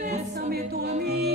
Bésame tu amigo.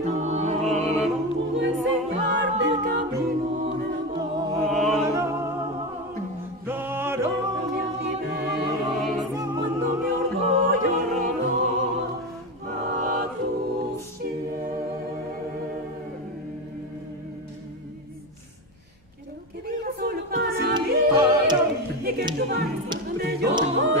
Tú vayas por donde yo voy,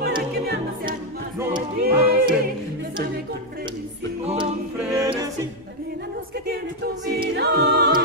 para que mi alma sea más de ti. Bésame con frenesí, con frenesí. Dame la luz que tiene tu mirar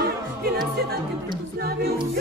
y la ansiedad que entre tus labios sí.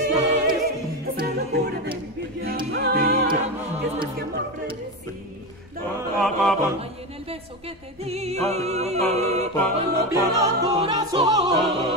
Esa locura de vivir y amar, que es más que amor frenesí. Ay, en el beso que te di, me pierda corazón.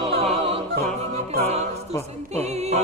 Dime que sabes tú sentir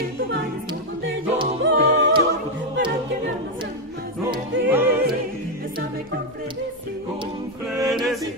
que tú vayas por donde yo voy, para que mi alma sea más de ti. Bésame con frenesí, con frenesí.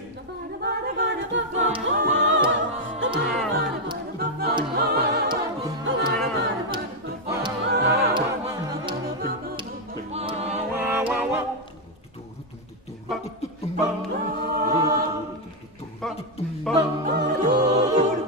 Para,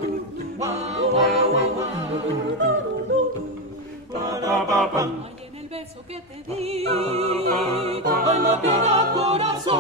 pan. Ay, en el beso que te di, ay, no te da corazón.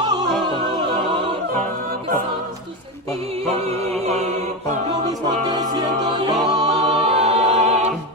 Lo que sabes tú sentir, lo mismo que siento yo.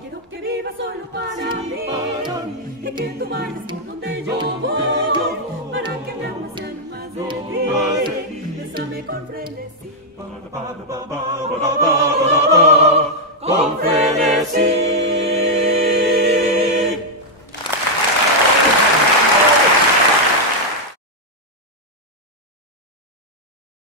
Quiero que vivas solo para mí, y que tú bailes por donde yo voy, para que me amas más de ti, bésame con.